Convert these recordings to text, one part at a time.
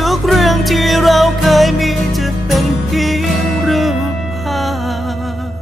ทุกเรื่องที่เราเคยมีจะเป็นเพียงรูปภาพ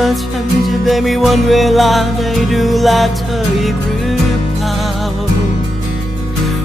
ว่าฉันจะได้มีวันเวลาได้ดูแลเธออีกหรือเปล่า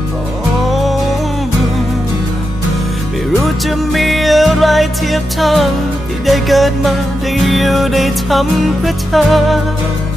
โอ้ไม่รู้จะมีอะไรเทียบเท่าที่ได้เกิดมาได้อยู่ได้ทำเพื่อเธอ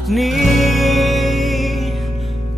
ากนี้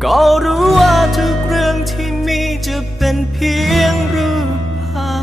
ก็รู้ว่าทุกเรื่องที่มีจะเป็นเพียงรูปภา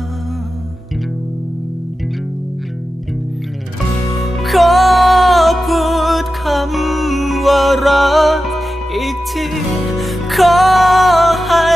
พขอพูดคำว่ารักอีกทีขอให้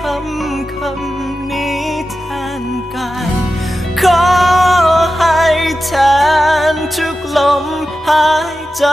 คำคำนี้แทนกายขอให้แทนทุกลม หายใจ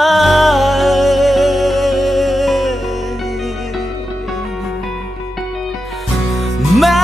แม้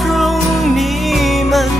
พรุ่งนี้มัน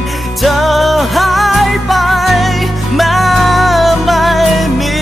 จะหายไป แม้ไม่มี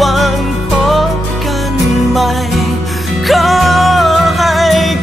วันพบกันใหม่ ขอให้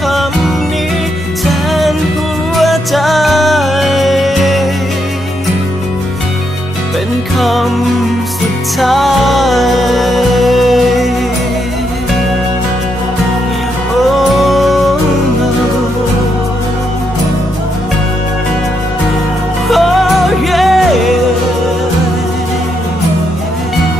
คำนี้แทนหัวใจ เป็นคำ สุดท้าย